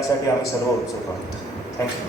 ऐकण्यासाठी आम्ही सर्व उत्सुक आहोत. थँक्यू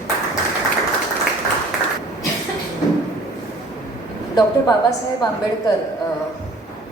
डॉक्टर बाबासाहेब आंबेडकर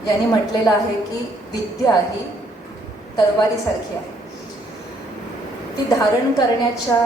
यांनी म्हटलेलं आहे की विद्या ही तलवारीसारखी आहे. ती धारण करण्याच्या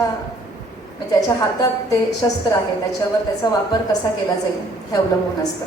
म्हणजे त्याच्या हातात ते शस्त्र आहे त्याच्यावर त्याचा वापर कसा केला जाईल हे अवलंबून असतं.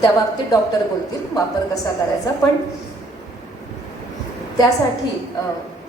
त्या बाबतीत डॉक्टर बोलतील वापर कसा करायचा पण त्यासाठी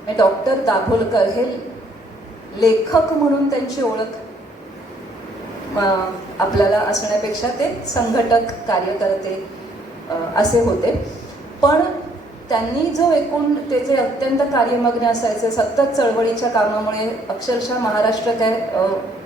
डॉक्टर दाभोलकर हे लेखक म्हणून त्यांची ओळख आपल्याला असण्यापेक्षा ते संघटक कार्यकर्ते असे होते. पण त्यांनी जो एकूण ते जे अत्यंत कार्यमग्न असायचे सतत चळवळीच्या कामामुळे अक्षरशः महाराष्ट्र काय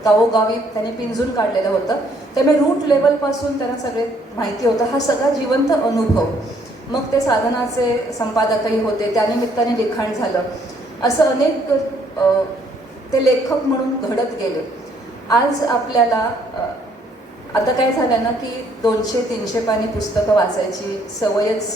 गावोगावी त्यांनी पिंजून काढलेलं होतं. त्यामुळे रूट लेवलपासून त्यांना सगळे माहिती होतं. हा सगळा जिवंत अनुभव. मग ते साधनाचे संपादकही होते त्यानिमित्ताने लिखाण झालं. असं अनेक ते लेखक म्हणून घडत गेले. आज आपल्याला आता काय झालं ना की दोनशे तीनशे पानी पुस्तकं वाचायची सवयच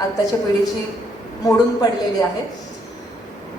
आत्ताच्या पिढीची मोडून पडलेली आहे.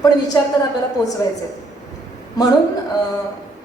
पण विचार तर आपल्याला पोचवायचे म्हणून अ,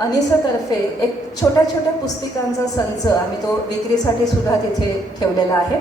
अनिसातर्फे एक छोट्या छोट्या पुस्तिकांचा संच आम्ही तो विक्रीसाठी सुद्धा तिथे ठेवलेला आहे.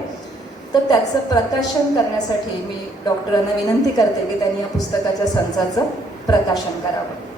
तर त्याचं प्रकाशन करण्यासाठी मी डॉक्टरांना विनंती करते की त्यांनी या पुस्तकाच्या संचाचं प्रकाशन करावं.